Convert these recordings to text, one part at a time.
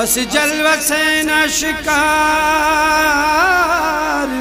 अस जलवा से न शिकार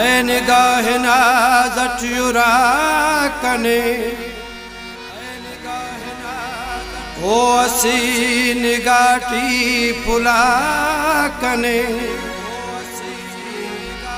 ऐन गाह नाजुरा कने ओ असी निगाटी पुला कने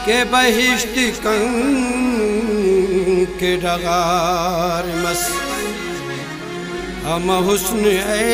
के बहिष्ट कंग के डगार मस्त ਹਮ ਹੁਸਨ ਐ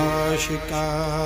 ਆਸ਼ਿਕਾਰ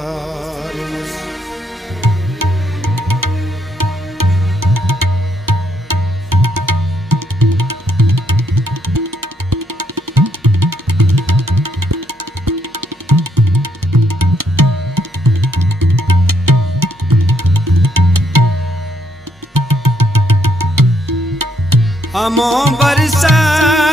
ਅਮੋ ਬਰਸਾ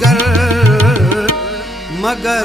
दीगर मगरि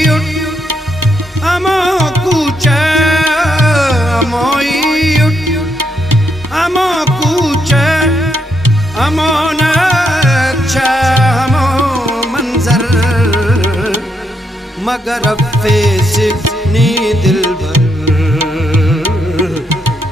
नींदमो ਰੱਫੇ ਸਿਨੀ ਦਿਲਬਰ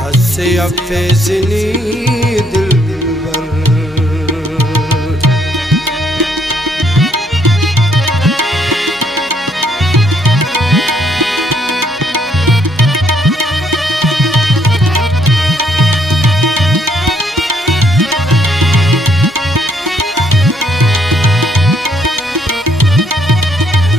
ਹੱਸੇ ਅਫੇ ਜਨੀ ਦਿਲ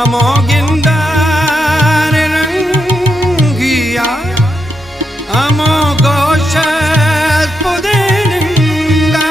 हमो गिंदार रंगिया हमो गोशत पुदेनिंदा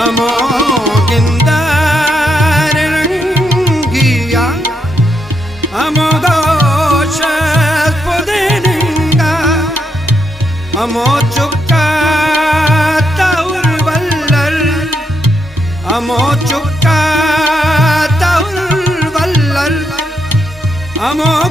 हमो गिंदार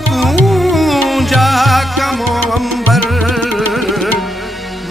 तौलूजा कमो अमल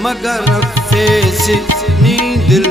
मगर फेसनी दिल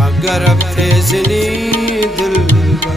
मगर फैसनी दिलो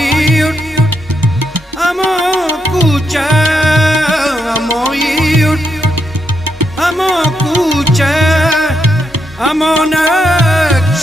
हमो नक्श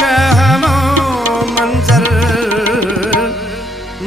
मंजर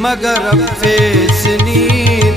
मगर अब फेसनी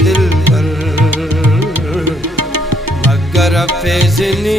दिल पर मगर अब फेसनी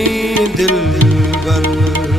दिल पर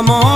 amor.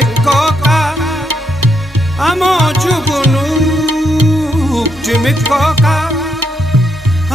Jimikoka Amo jugunu Jimikoka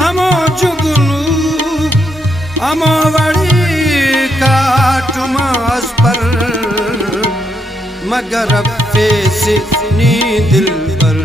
Amo jugunu Amo vadi ka tumas par Magar ab fesi ni dil par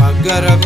mager ab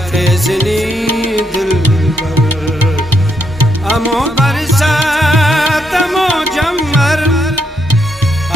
ni dil par Amo barsat amo jamma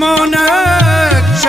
मोन नक्श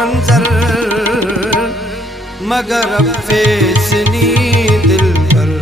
मंजर मगर फेसनी दिल पर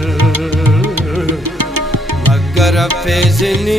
मगर फेसनी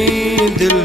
दिल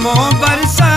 अमो बरसा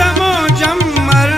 तमो जम्मर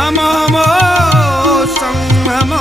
अमो मौसम हमो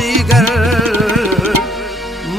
दीगर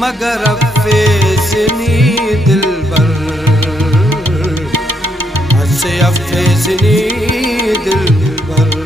मगर अफेसनी दिल पर हंसे अफेसनी दिल पर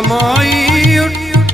अमोई उठ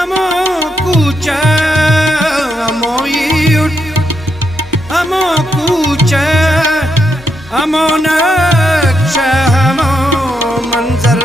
अमो कूचा अमोई उठ अमो कूचा अमोन शहमो मंजर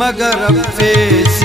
मगर फेस